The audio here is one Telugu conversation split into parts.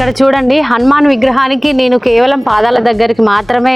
ఇక్కడ చూడండి హనుమాన్ విగ్రహానికి నేను కేవలం పాదాల దగ్గరికి మాత్రమే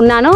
ఉన్నాను.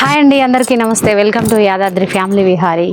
హాయ్ అండి అందరికీ నమస్తే. Welcome to Yadadri family Vihari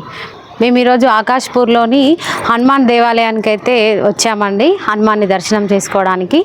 మేము ఈరోజు ఆకాష్పూర్లోని హనుమాన్ దేవాలయానికి అయితే వచ్చామండి హనుమాన్ని దర్శనం చేసుకోవడానికి.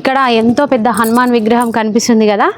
ఇక్కడ ఎంతో పెద్ద హనుమాన్ విగ్రహం కనిపిస్తుంది కదా?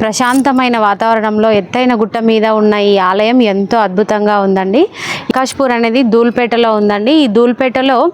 ప్రశాంతమైన వాతావరణంలో ఎత్తైన గుట్ట మీద ఉన్న ఈ ఆలయం ఎంతో అద్భుతంగా ఉందండి. కాశ్పూర్ అనేది ధూల్పేటలో ఉందండి. ఈ ధూల్పేటలో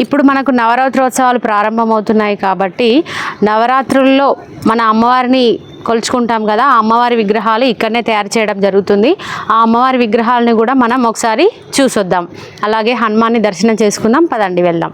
ఇప్పుడు మనకు నవరాత్రోత్సవాలు ప్రారంభమవుతున్నాయి కాబట్టి నవరాత్రుల్లో మన అమ్మవారిని కొలుచుకుంటాం కదా ఆ అమ్మవారి విగ్రహాలు ఇక్కడనే తయారు చేయడం జరుగుతుంది. ఆ అమ్మవారి విగ్రహాలని కూడా మనం ఒకసారి చూసొద్దాం. అలాగే హనుమాన్ని దర్శనం చేసుకుందాం. పదండి వెళ్దాం.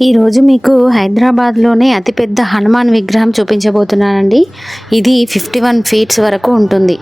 ఈరోజు మీకు హైదరాబాద్లోనే అతిపెద్ద హనుమాన్ విగ్రహం చూపించబోతున్నానండి. ఇది ఫిఫ్టీ వన్ ఫీట్స్ వరకు ఉంటుంది.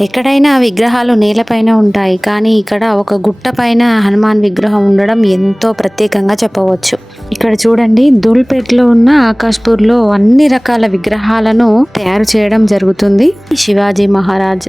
ఎక్కడైనా విగ్రహాలు నేలపైన ఉంటాయి కానీ ఇక్కడ ఒక గుట్ట పైన హనుమాన్ విగ్రహం ఉండడం ఎంతో ప్రత్యేకంగా చెప్పవచ్చు. ఇక్కడ చూడండి దూల్పేట్లో ఉన్న ఆకాశ్పూర్లో అన్ని రకాల విగ్రహాలను తయారు చేయడం జరుగుతుంది. శివాజీ మహారాజ్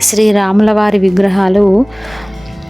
శ్రీరాముల వారి విగ్రహాలు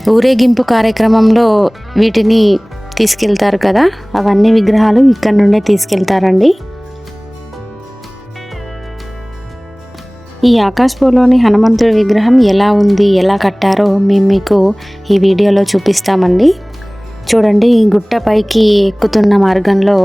ఊరేగింపు కార్యక్రమంలో వీటిని తీసుకెళ్తారు కదా అవన్నీ విగ్రహాలు ఇక్కడ నుండే తీసుకెళ్తారండి. ఈ ఆకాశపోలోని హనుమంతుడి విగ్రహం ఎలా ఉంది ఎలా కట్టారో మేము మీకు ఈ వీడియోలో చూపిస్తామండి. చూడండి ఈ గుట్ట పైకి ఎక్కుతున్న మార్గంలో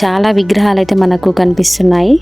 చాలా విగ్రహాలు అయితే మనకు కనిపిస్తున్నాయి.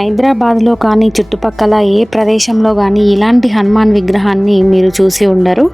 హైదరాబాద్లో కానీ చుట్టుపక్కల ఏ ప్రదేశంలో కానీ ఇలాంటి హనుమాన్ విగ్రహాన్ని మీరు చూసి ఉండరు.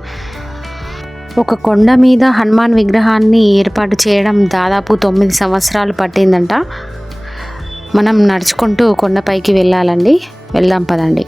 ఒక కొండ మీద హనుమాన్ విగ్రహాన్ని ఏర్పాటు చేయడం దాదాపు తొమ్మిది సంవత్సరాలు పట్టిందంట. మనం నడుచుకుంటూ కొండపైకి వెళ్ళాలండి. వెళ్దాం పదండి.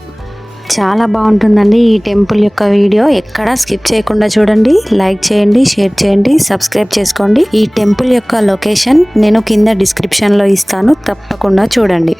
చాలా బాగుంటుందండి ఈ టెంపుల్ యొక్క వీడియో. ఎక్కడా స్కిప్ చేయకుండా చూడండి. లైక్ చేయండి షేర్ చేయండి సబ్స్క్రైబ్ చేసుకోండి. ఈ టెంపుల్ యొక్క లొకేషన్ నేను కింద డిస్క్రిప్షన్లో ఇస్తాను. తప్పకుండా చూడండి.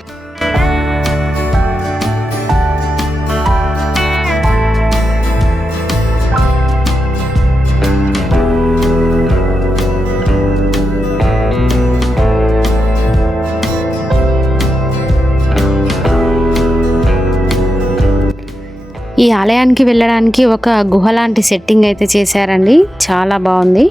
ఈ ఆలయానికి వెళ్ళడానికి ఒక గుహ లాంటి సెట్టింగ్ అయితే చేశారండి. చాలా బాగుంది.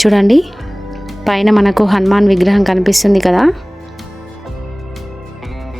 చూడండి. పైన మనకు హనుమాన్ విగ్రహం కనిపిస్తుంది కదా.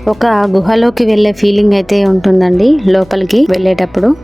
ఒక గుహలోకి వెళ్ళే ఫీలింగ్ అయితే ఉంటుందండి లోపలికి వెళ్ళేటప్పుడు.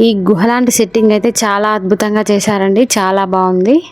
ఈ గుహ లాంటి సెట్టింగ్ అయితే చాలా అద్భుతంగా చేశారండి. చాలా బాగుంది.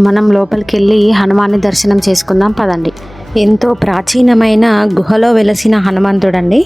మనం లోపలికి వెళ్ళి హనుమాన్ని దర్శనం చేసుకుందాం పదండి. ఎంతో ప్రాచీనమైన గుహలో వెలసిన హనుమంతుడండి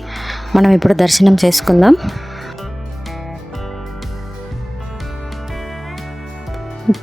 మనం ఇప్పుడు దర్శనం చేసుకుందాం.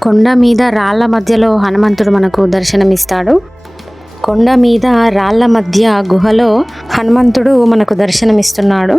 కొండ మీద రాళ్ళ మధ్యలో హనుమంతుడు మనకు దర్శనమిస్తాడు. కొండ మీద రాళ్ళ మధ్య గుహలో హనుమంతుడు మనకు దర్శనమిస్తున్నాడు.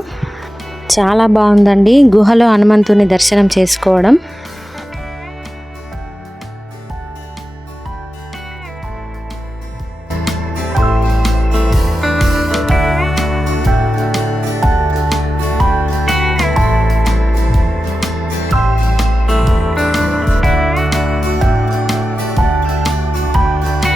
చాలా బాగుందండి గుహలో హనుమంతుని దర్శనం చేసుకోవడం.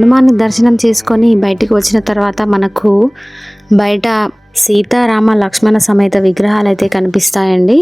హనుమాన్ని దర్శనం చేసుకొని బయటికి వచ్చిన తర్వాత మనకు బయట సీతారామ లక్ష్మణ సమేత విగ్రహాలు అయితే కనిపిస్తాయండి.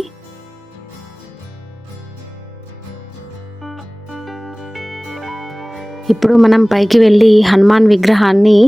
ఇప్పుడు మనం పైకి వెళ్ళి హనుమాన్ విగ్రహాన్ని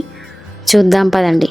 చూద్దాం పదండి.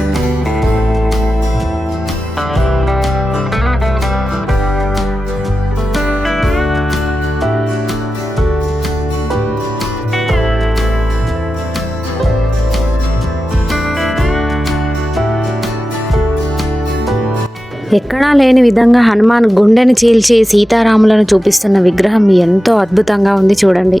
ఎక్కడా లేని విధంగా హనుమాన్ గుండెని చీల్చి సీతారాములను చూపిస్తున్న విగ్రహం ఎంతో అద్భుతంగా ఉంది చూడండి.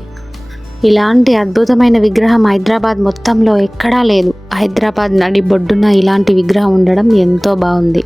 ఇలాంటి అద్భుతమైన విగ్రహం హైదరాబాద్ మొత్తంలో ఎక్కడా లేదు. హైదరాబాద్ నడి బొడ్డున ఇలాంటి విగ్రహం ఉండడం ఎంతో బాగుంది.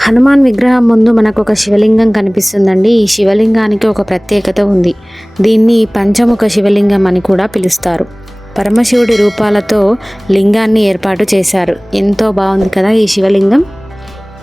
హనుమాన్ విగ్రహం ముందు మనకు ఒక శివలింగం కనిపిస్తుందండి. ఈ శివలింగానికి ఒక ప్రత్యేకత ఉంది. దీన్ని పంచముఖ శివలింగం అని కూడా పిలుస్తారు. పరమశివుడి రూపాలతో లింగాన్ని ఏర్పాటు చేశారు. ఎంతో బాగుంది కదా ఈ శివలింగం?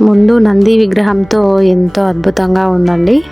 ముందు నంది విగ్రహంతో ఎంతో అద్భుతంగా ఉందండి.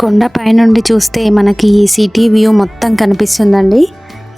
కొండ పైనుండి చూస్తే మనకి ఈ సిటీ వ్యూ మొత్తం కనిపిస్తుందండి.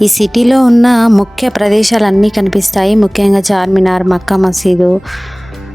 ఈ సిటీలో ఉన్న ముఖ్య ప్రదేశాలన్నీ కనిపిస్తాయి. ముఖ్యంగా చార్మినార్ మక్కా మసీదు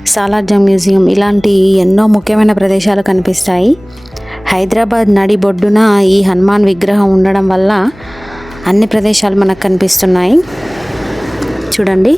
సాలార్జంగ్ మ్యూజియం ఇలాంటి ఎన్నో ముఖ్యమైన ప్రదేశాలు కనిపిస్తాయి. హైదరాబాద్ నడి బొడ్డున ఈ హనుమాన్ విగ్రహం ఉండడం వల్ల అన్ని ప్రదేశాలు మనకు కనిపిస్తున్నాయి. చూడండి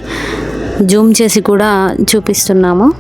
జూమ్ చేసి కూడా చూపిస్తున్నాము.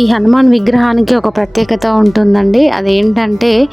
ఈ హనుమాన్ విగ్రహానికి ఒక ప్రత్యేకత ఉంటుందండి. అదేంటంటే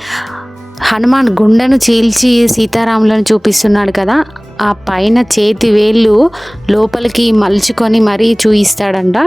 హనుమాన్ గుండెను చీల్చి సీతారాములను చూపిస్తున్నాడు కదా. ఆ పైన చేతి వేళ్ళు లోపలికి మలుచుకొని మరీ చూయిస్తాడంట.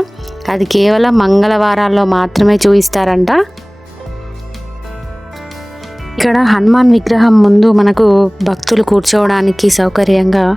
అది కేవలం మంగళవారాల్లో మాత్రమే చూయిస్తారంట. ఇక్కడ హనుమాన్ విగ్రహం ముందు మనకు భక్తులు కూర్చోవడానికి సౌకర్యంగా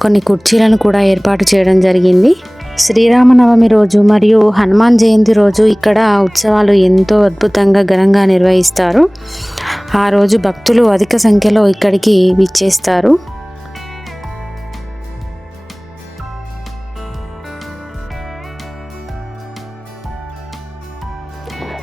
కొన్ని కుర్చీలను కూడా ఏర్పాటు చేయడం జరిగింది. శ్రీరామనవమి రోజు మరియు హనుమాన్ జయంతి రోజు ఇక్కడ ఉత్సవాలు ఎంతో అద్భుతంగా ఘనంగా నిర్వహిస్తారు. ఆ రోజు భక్తులు అధిక సంఖ్యలో ఇక్కడికి విచ్చేస్తారు.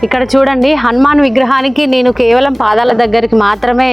ఇక్కడ చూడండి హనుమాన్ విగ్రహానికి నేను కేవలం పాదాల దగ్గరికి మాత్రమే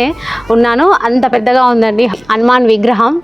ఉన్నాను. అంత పెద్దగా ఉందండి హనుమాన్ విగ్రహం.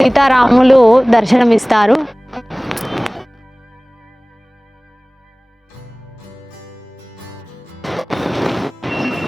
సీతారాములు దర్శనమిస్తారు.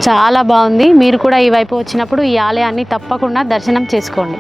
చాలా బాగుంది. మీరు కూడా ఈ వైపు వచ్చినప్పుడు ఈ ఆలయాన్ని తప్పకుండా దర్శనం చేసుకోండి.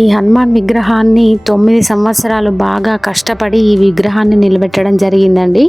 ఈ హనుమాన్ విగ్రహాన్ని తొమ్మిది సంవత్సరాలు బాగా కష్టపడి ఈ విగ్రహాన్ని నిలబెట్టడం జరిగిందండి.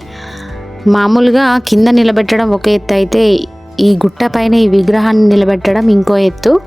మామూలుగా కింద నిలబెట్టడం ఒక ఎత్తు అయితే ఈ గుట్ట పైన ఈ విగ్రహాన్ని నిలబెట్టడం ఇంకో ఎత్తు.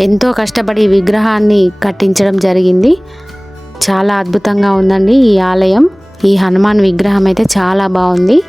ఎంతో కష్టపడి ఈ విగ్రహాన్ని కట్టించడం జరిగింది. చాలా అద్భుతంగా ఉందండి ఈ ఆలయం. ఈ హనుమాన్ విగ్రహం అయితే చాలా బాగుంది.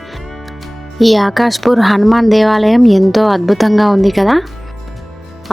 ఈ ఆకాష్పూర్ హనుమాన్ దేవాలయం ఎంతో అద్భుతంగా ఉంది కదా.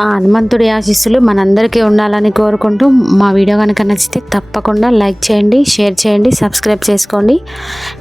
ఆ హనుమంతుడి ఆశీస్సులు మనందరికీ ఉండాలని కోరుకుంటూ మా వీడియో కనుక నచ్చితే తప్పకుండా లైక్ చేయండి షేర్ చేయండి సబ్స్క్రైబ్ చేసుకోండి.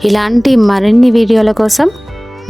ఇలాంటి మరిన్ని వీడియోల కోసం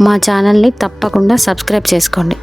మా ఛానల్ని తప్పకుండా సబ్స్క్రైబ్ చేసుకోండి.